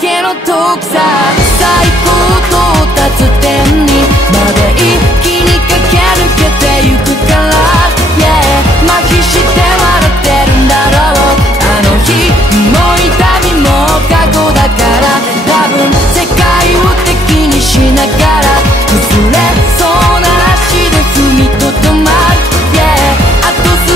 けの遠くさ